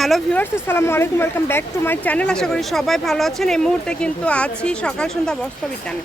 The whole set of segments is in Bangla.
হ্যালো ভিউয়ার্স আসসালামু আলাইকুম welcome back to my channel. আশা করি সবাই ভালো আছেন। এই মুহূর্তে কিন্তু আছি সকাল সন্ধ্যা বস্ত্র বিতানে।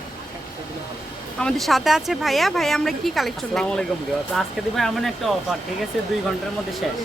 আমাদের সাথে আছে ভাইয়া। ভাইয়া আমরা কি কালেকশন আসসালামু আলাইকুম আজকে দিব এমন একটা অফার ঠিক আছে? দুই ঘণ্টার মধ্যে শেষ।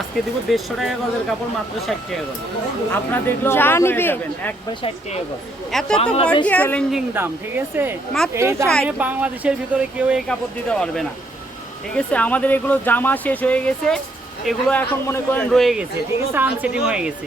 আজকে দিব দেড়শো টাকা গজের কাপড় মাত্র ষাট টাকা গজ। আপনার দেখল একবার ষাট টাকা গজ। এত বাংলাদেশ চ্যালেঞ্জিং দাম ঠিক আছে? মাত্র এই দামে বাংলাদেশের ভিতরে কেউ এই কাপড় দিতে পারবে না। ঠিক আছে? আমাদের এগুলো জামা শেষ হয়ে গেছে। এগুলো এখন মনে করেন রয়ে গেছে ঠিক আছে আনসেটিং হয়ে গেছে।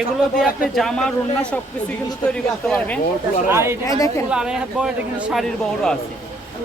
এগুলো দিয়ে আপনি জামা রুন্না সবকিছু কিন্তু তৈরি করতে পারবেন। আর এটা দেখেন। আড়াই হাত বড় এটা কিন্তু শাড়ির বহরও আছে।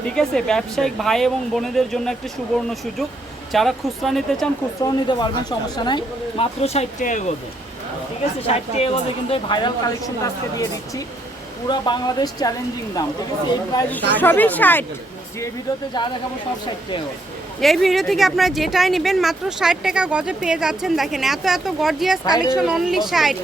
ঠিক আছে ব্যবসায়িক ভাই এবং বোনেদের জন্য একটা সুবর্ণ সুযোগ। যারা খুচরা নিতে চান খুচরাও নিতে পারবেন সমস্যা নাই। মাত্র ষাট টাকা গজে। ঠিক আছে ষাট টাকা গজে কিন্তু ভাইরাল কালেকশন আজকে দিয়ে দিচ্ছি। পুরো বাংলাদেশ চ্যালেঞ্জিং দাম ঠিক আছে? এই প্রাইস সবই 60 যে ভিডিওতে যা দেখাবো সব ষাট টাকা এই ভিডিও থেকে আপনারা যেটাই নেবেন মাত্র ষাট টাকা গজে পেয়ে যাচ্ছেন দেখেন এত এত গর্জিয়াস কালেকশন অনলি ষাট।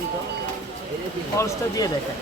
ফলসটা দিয়ে দেখেন।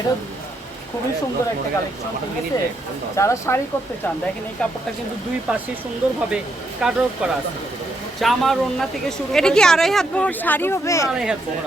এটা খুবই সুন্দর একটা কালেকশন ঠিক আছে? যারা শাড়ি করতে চান দেখেন এই কাপড়টা কিন্তু দুই পাশে সুন্দরভাবে কাট আউট করা আছে। জামার ওন্না থেকে শুরু এটা কি আড়াই হাত বহর শাড়ি হবে? আড়াই হাত বহর।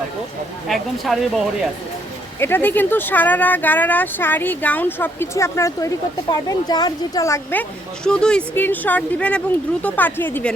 একদম শাড়ির বহরই আছে। এটাতে কিন্তু সারারা গারারা শাড়ি গাউন সব কিছু আপনারা তৈরি করতে পারবেন যার যেটা লাগবে শুধু স্ক্রিনশট দিবেন এবং দ্রুত পাঠিয়ে দিবেন।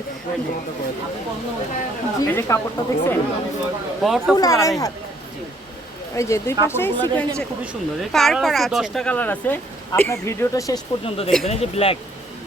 এই যে দুই পাশে সিকোয়েন্সে খুবই সুন্দর। পার করা আছে আছে। দশটা কালার আছে। আপনার ভিডিওটা শেষ পর্যন্ত দেখবেন। এই যে ব্ল্যাক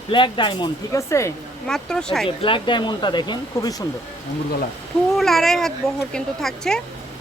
ব্ল্যাক ডায়মন্ড ঠিক আছে? মাত্র ষাট। ব্ল্যাক ডায়মন্ডটা দেখেন খুবই সুন্দর। ফুল আড়াই হাত বহর কিন্তু থাকছে।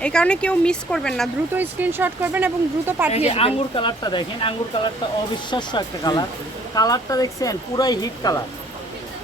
এই কারণে কেউ মিস করবেন না। দ্রুত স্ক্রিনশট করবেন এবং দ্রুত পাঠিয়ে দেবেন। আঙ্গুর কালারটা দেখেন আঙ্গুর কালারটা অবিশ্বাস্য একটা কালার কালারটা দেখছেন পুরাই হিট কালার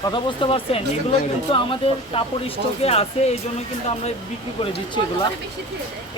কথা বুঝতে পারছেন? এগুলো কিন্তু আমাদের কাপড় স্টকে আছে এই জন্য কিন্তু আমরা বিক্রি করে দিচ্ছি এগুলো।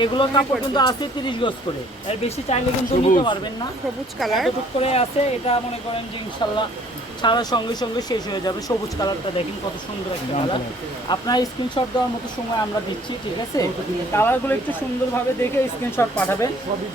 এগুলো কাপড় কিন্তু আছে তিরিশ গজ করে। এর বেশি চাইলে কিন্তু নিতে পারবেন না। সবুজ কালার। করে আছে এটা মনে করেন যে ইনশাল্লাহ ছাড়ার সঙ্গে সঙ্গে শেষ হয়ে যাবে। সবুজ কালারটা দেখেন কত সুন্দর একটা কালার। আপনার স্ক্রিনশট দেওয়ার মতো সময় আমরা দিচ্ছি ঠিক আছে? কালারগুলো একটু সুন্দরভাবে দেখে স্ক্রিনশট পাঠাবেন।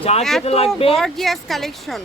যা যেটা লাগবে কালেকশন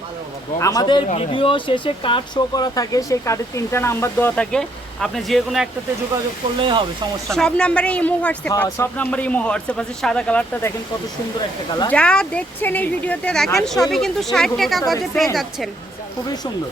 আমাদের ভিডিও শেষে কার্ড শো করা থাকে সেই কার্ডে তিনটা নাম্বার দেওয়া থাকে। আপনি যে কোনো একটাতে যোগাযোগ করলেই হবে সমস্যা সব নাম্বারে ইমো হোয়াটসঅ্যাপ হ্যাঁ, আছে। সব নাম্বারে ইমো হোয়াটসঅ্যাপ আছে সাদা কালারটা দেখেন কত সুন্দর একটা কালার। যা দেখছেন এই ভিডিওতে দেখেন সবই কিন্তু ষাট টাকা গজে পেয়ে যাচ্ছেন। খুবই সুন্দর।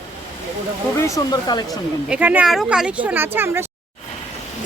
খুবই সুন্দর কালেকশন এখানে আরও কালেকশন আছে আমরা?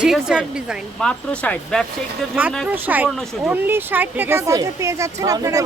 ঝিকঝাক ডিজাইন মাত্র ষাট। ব্যবসায়িকদের জন্য একটা সুবর্ণ সুযোগ। অনলি ষাট ঠিক টাকা আছে? গজে পেয়ে যাচ্ছেন আপনারা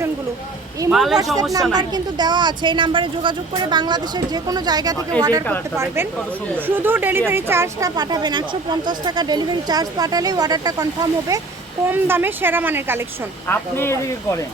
সুন্দর। ইমো হোয়াটসঅ্যাপ সমস্যা নাম্বার কিন্তু দেওয়া আছে। এই নাম্বারে যোগাযোগ করে বাংলাদেশের যে কোনো জায়গা থেকে অর্ডার করতে পারবেন। শুধু ডেলিভারি চার্জটা পাঠাবেন। একশো পঞ্চাশ টাকা ডেলিভারি চার্জ পাঠালেই অর্ডারটা কনফার্ম হবে। কম দামে সেরা মানের কালেকশন আপনি এদিকে করেন।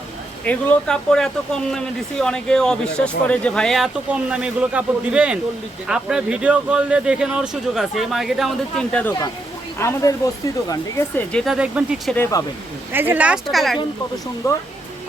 এগুলো কাপড় এত কম দামে দিছি অনেকে অবিশ্বাস করে যে ভাই এত কম দামে এগুলো কাপড় দিবেন? আপনার ভিডিও কল দিয়ে দেখে নেওয়ার সুযোগ আছে। এই মার্কেটে আমাদের তিনটা দোকান। আমাদের বস্তি দোকান ঠিক আছে? যেটা দেখবেন ঠিক সেটাই পাবেন। এই যে color। দেখেন? কত সুন্দর।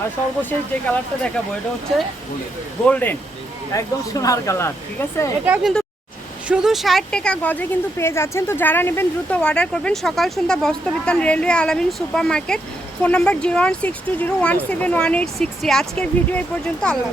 আর সর্বশেষ যে কালারটা দেখাবো এটা হচ্ছে গোল্ডেন একদম সোনার কালার ঠিক আছে? এটাও কিন্তু শুধু ষাট টাকা গজে কিন্তু পেয়ে যাচ্ছেন। তো যারা নেবেন দ্রুত অর্ডার করবেন। সকাল সন্ধ্যা বস্ত্রবিতান railway Alamin super market phone number zero one six two zero one seven one eight six three আজকের ভিডিও এই পর্যন্ত, আল্লাহ।